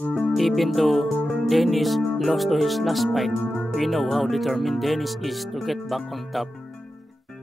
Even though Dennis lost to his last fight, we know how determined Dennis is to get back on top.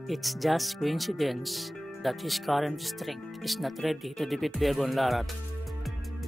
It's just coincidence that his current strength is not ready to defeat Devon Larratt.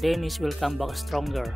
Dennis will come back stronger,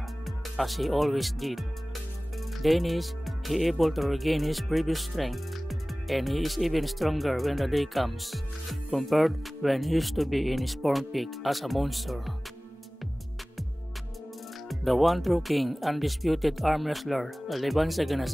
as he always did. Dennis, he able to regain his previous strength, and he is even stronger when the day comes, compared when he used to be in his form peak as a monster. The one true king, undisputed arm wrestler, Levan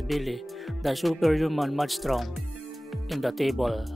Billy, the superhuman much strong in the table,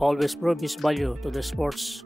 always prove his value to the sports.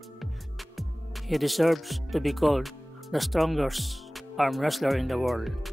He deserves to be called the strongest arm wrestler in the world.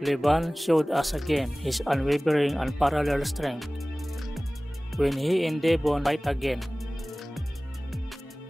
Levan showed us again his unwavering and parallel strength when he and Devon fight again.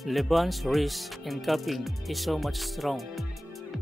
Levan's wrist and cupping is so much strong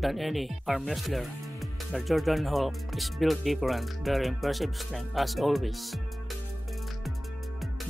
than any arm wrestler. The Georgian Hulk is built different, very impressive strength as always.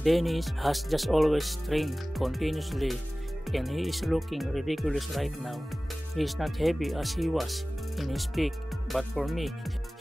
Dennis has just always trained continuously and he is looking ridiculous right now. He is not heavy as he was in his peak, but for me,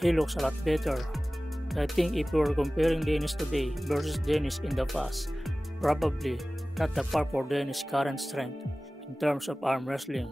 he looks a lot better. I think if we were comparing Dennis today versus Dennis in the past, probably not the par for Dennis' current strength in terms of arm wrestling.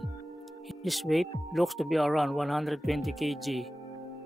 His weight looks to be around 120 kg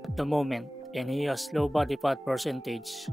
at the moment and he has low body fat percentage.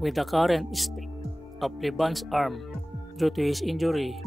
With the current state of Levan's arm due to his injury,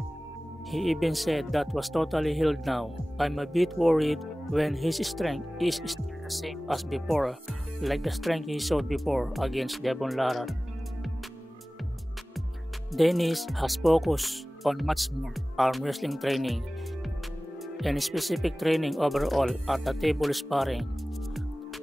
he even said that was totally healed now. I'm a bit worried when his strength is still the same as before, like the strength he showed before against Devon Larratt. Dennis has focused on much more arm wrestling training and specific training overall at the table sparring.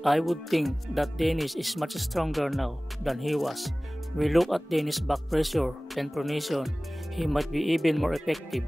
I would think that Dennis is much stronger now than he was. We look at Dennis' back pressure and pronation, he might be even more effective.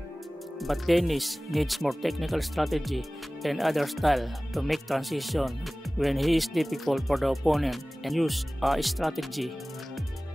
But Dennis needs more technical strategy and other style to make transition when he is difficult for the opponent and use a strategy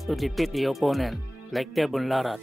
to defeat the opponent like Devon Larratt.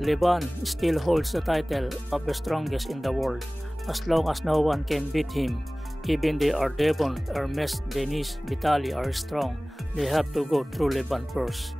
Levan still holds the title of the strongest in the world as long as no one can beat him. Even the Ardevon, Ermes, Denis, Vitaly are strong, they have to go through Levan first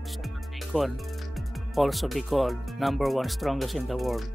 also be called number one strongest in the world.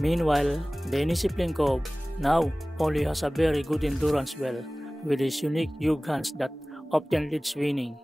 Meanwhile, Denis Cyplenkov now only has a very good endurance well with his unique jug hands that often leads winning.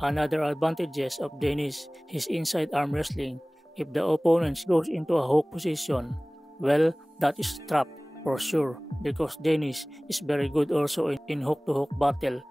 Another advantages of Dennis is inside arm wrestling. If the opponent goes into a hook position, well, that is trap for sure because Dennis is very good also in, hook-to-hook battle.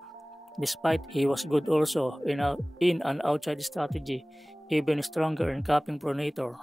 Despite he was good also in, a, in an outside strategy, even stronger in cupping pronator.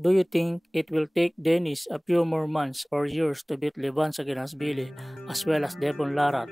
Do you think it will take Dennis a few more months or years to beat Levan against Billy as well as Devon Larratt?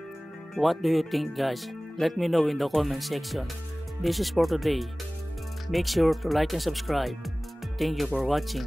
What do you think guys? Let me know in the comment section. This is for today. Make sure to like and subscribe. Thank you for watching.